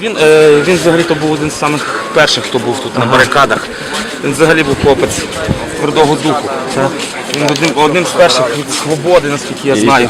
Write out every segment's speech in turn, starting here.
Він, е, він взагалі-то був один з самих перших, хто був тут на барикадах. Він взагалі був хлопець твердого духу. Він одним, одним з перших від свободи, наскільки я знаю.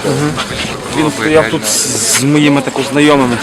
Він стояв тут з моїми тако знайомими.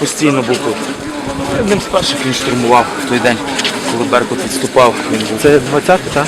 Постійно був тут. Одним з перших він штурмував в той день, коли Беркут відступав. Він був Це 20-й, так?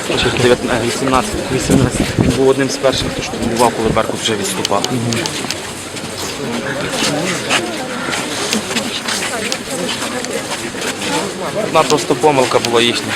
18. 18? Він був одним з перших, хто штурмував, коли Беркут вже відступав. Одна просто помилка була їхня.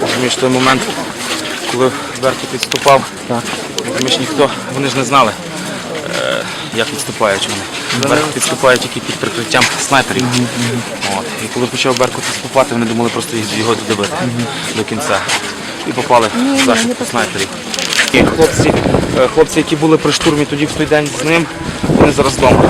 Розумієш, той момент, коли Беркут відступав, розумієш, ніхто, вони ж не знали, е, як відступають вони. Беркут відступає тільки під прикриттям снайперів. От. І коли почав Беркут відступати, вони думали просто його додавити до кінця. І попали в зашибку снайперів. І хлопці, е, хлопці, які були при штурмі тоді в той день з ним, вони зараз вдома.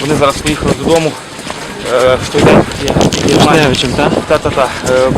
Вони зараз поїхали додому. Е, я знаю. Вишневичем, так? Та-та-та. Е,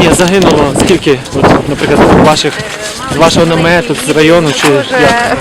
Ні, загинуло скільки, от, наприклад, ваших, з вашого намету, з району чи як?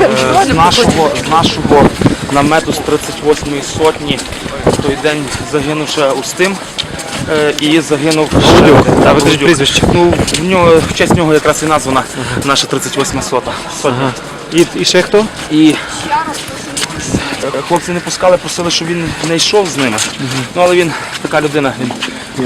Е, З нашого, з нашого намету з 38-ї сотні в той день загинув ще Устим е, і загинув Гудлюк. А ви кажете прізвище? Ну, в, нього, в честь нього якраз і названа наша 38 сота. сотня. Ага. І, і ще хто? І е, хлопці не пускали, просили, щоб він не йшов з ними. Ну, але він така людина, він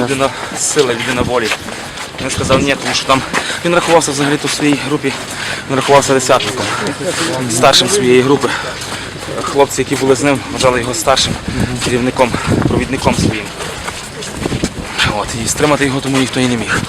людина сили, людина волі. Він сказав ні, тому що там він рахувався взагалі-то в своїй групі, він рахувався десятником, старшим своєї групи. Хлопці, які були з ним, вважали його старшим керівником, провідником своїм. От, і стримати його тому ніхто і не міг.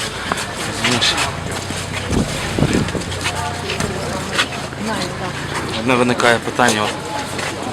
Одне виникає питання, от,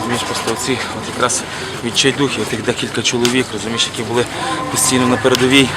розумієш, просто оці от якраз відчайдухи, тих декілька чоловік, розумієш, які були постійно на передовій.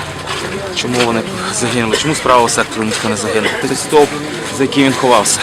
Чому вони загинули? Чому з правого сектору ніхто не загинув? Той стовп, за який він ховався.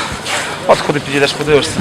От куди підійдеш, подивишся.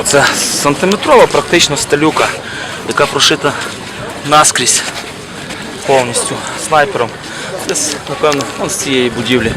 Оце сантиметрова практично сталюка, яка прошита наскрізь повністю снайпером. Десь, напевно, вон з цієї будівлі.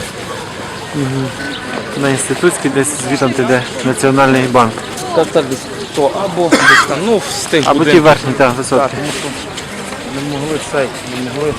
На інститутській десь звітом іде Національний банк. Так, так, десь то або десь там, ну, з тих Або ті будинків. верхні, так, Так, висотки. тому що не могли цей, не могли.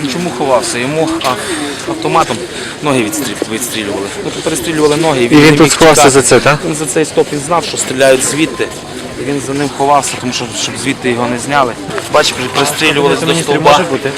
Він чому ховався? Йому а, автоматом ноги відстрі- відстрілювали. Ну, перестрілювали ноги. І він не тут міг сховався за це, так? Він за цей стоп він знав, що стріляють звідти. І він за ним ховався, тому що щоб звідти його не зняли. Бачиш, пристрілювали до стовба. бути?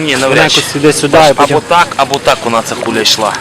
Ні, Вона навряд чи. якось іде сюди, і потім... Або так, або так вона ця куля йшла.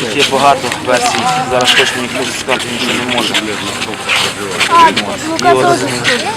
Тут, є багато версій. Зараз точно ніхто сказати нічого не може.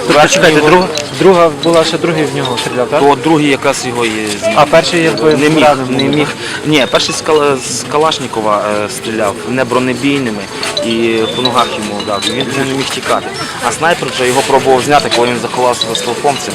Тобто, чекайте, друга, друга була ще другий в нього стріляв, так? то другий якраз його і. А перший є Не міг, не міг. Ні, перший з, Кала- з Калашникова е, стріляв не бронебійними і по ногах йому дав. Він тому не міг тікати. А снайпер вже його пробував зняти, коли він заховався за стовпом цим.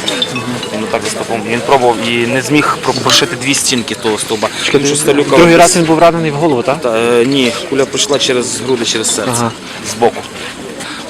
Він отак за стовпом. Він пробував і не зміг про- прошити дві стінки того стовба. Тому що Сталюка Другий раз він був ранений в голову, так? Та, е, ні, куля пройшла через груди, через серце, Ага. збоку.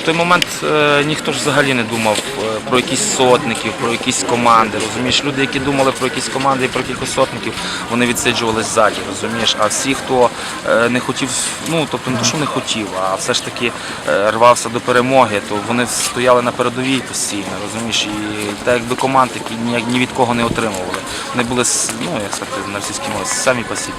В той момент е, ніхто ж взагалі не думав е, про якісь сотників, про якісь команди. Розумієш, люди, які думали про якісь команди і про якихось сотників, вони відсиджувались ззаді, розумієш. А всі, хто е, не хотів, ну тобто не то, що не хотів, а все ж таки рвався до перемоги, то вони стояли на передовій постійно, розумієш, і так якби команд, які ні, ні від кого не отримували. Вони були ну як сказати на російській мові, самі по собі.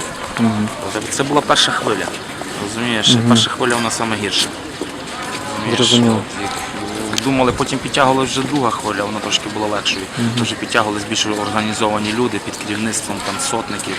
Тобто Це була перша хвиля. Розумієш, перша хвиля вона саме гірша. Зрозуміло. е, Думали, потім підтягувалася вже друга хвиля, вона трошки була легшою. Вже підтягувались більш організовані люди під керівництвом там сотників.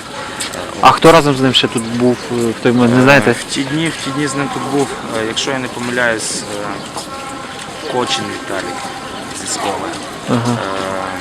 Е, А хто разом з ним ще тут був е, в той момент, не знаєте? В ті дні, в ті дні з ним тут був, е, якщо я не помиляюсь, е, Кочин Віталік зі школи. Ага. Е,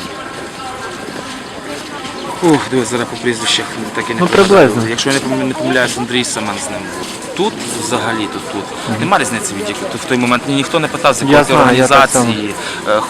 Ух, дивись, зараз по прізвищах так і не Ну, приблизно. Якщо я не помиляюсь, Андрій Семен з ним був. Тут, взагалі, тут, тут. Нема різниці від яких. Тут в той момент ніхто не питав, з якої ти так організації,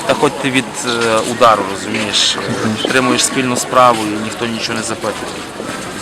та хоч ти від е, удару, розумієш, е, тримуєш спільну справу і ніхто нічого не запитує.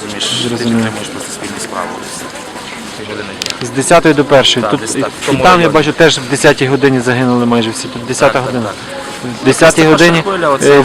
Розумієш, ти підтримуєш просто спільну справу. З 10 до 1. Так, Тут, десь і, так, і тому там я бачу теж в 10 годині загинули майже всі. Тут 10 Так, так, година. так. В 10 Це годині хвиля, оце е,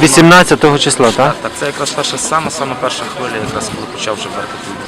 воно. числа, так? Так, це якраз перша сама, сама перша хвиля, якраз коли почав вже Беркут.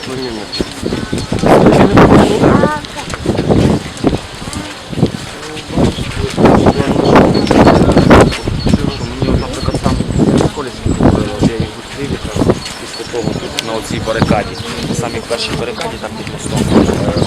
На оцій барикаді, на самій першій барикаді, там під мостом,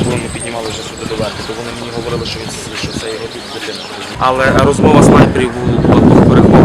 коли ми піднімали вже сюди до верху, то вони мені говорили, що він що це його дитина. Але розмова снайперів була перехована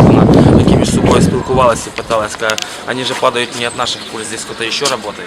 собою спілкувалися і питали, вони же падають не від наших пуль, здесь хтось ще працює.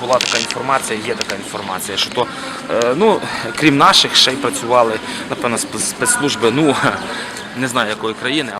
Була така інформація, є така інформація, що то, е, ну, крім наших, ще й працювали, напевно, спецслужби, ну, не знаю якої країни.